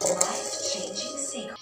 Life-changing secret.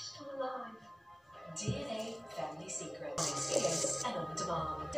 DNA Family Secret. Experience and on demand.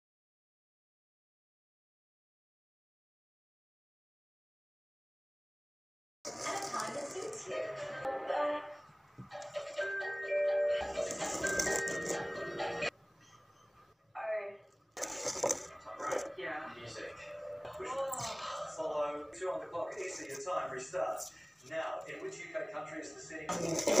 On the clock. Easy, your time restarts. Now, in which UK country is the city?